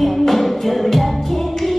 candy, good luck candy.